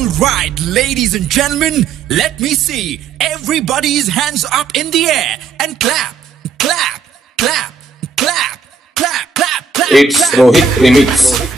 All right, ladies and gentlemen, let me see everybody's hands up in the air and clap, clap, clap, clap, clap, clap, clap. It's clap. Rohit Remix.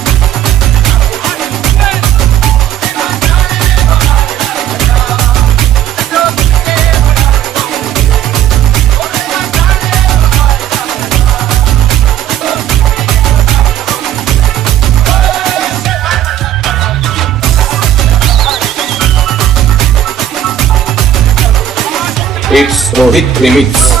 It's Rohit Remix.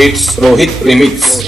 It's Rohit Remix.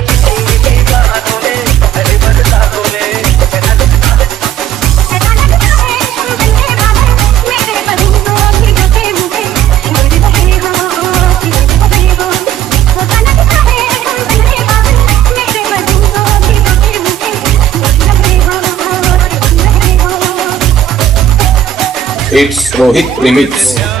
It's Rohit Remix.